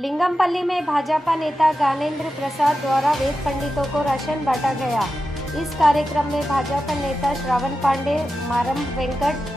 लिंगमपल्ली में भाजपा नेता ज्ञानेन्द्र प्रसाद द्वारा वेद पंडितों को राशन बांटा गया। इस कार्यक्रम में भाजपा नेता श्रावण पांडे, मारम वेंकट,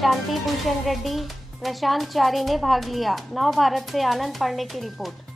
शांति भूषण रेड्डी, प्रशांत चारी ने भाग लिया। नव भारत से आनंद पांडे की रिपोर्ट।